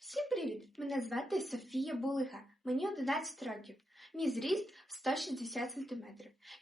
Всім привіт! Мене звати Софія Булига. Мені 11 років. Мій зріст 160 см.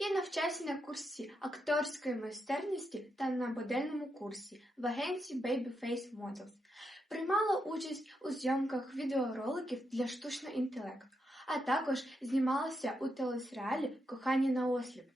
Я навчаюся на курсі акторської майстерності та на модельному курсі в агенції Babyface Models. Приймала участь у зйомках відеороликів для штучного інтелекту, а також знімалася у телесеріалі Кохання на осліп.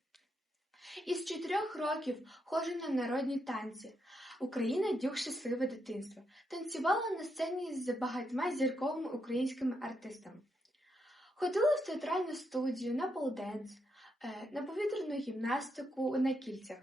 Із чотирьох років ходжу на народні танці. Україна дюх щасливе дитинство. Танцювала на сцені з багатьма зірковими українськими артистами. Ходила в театральну студію, на полденс, е, на повітряну гімнастику на кільцях.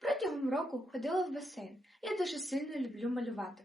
Протягом року ходила в басейн. Я дуже сильно люблю малювати.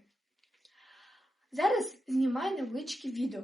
Зараз знімаю невеличкі відео.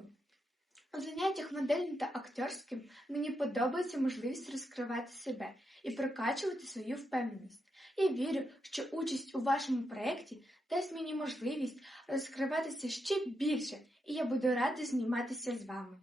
У заняттях модельним та акторським мені подобається можливість розкривати себе і прокачувати свою впевненість. Я вірю, що участь у вашому проєкті дасть мені можливість розкриватися ще більше, і я буду рада зніматися з вами.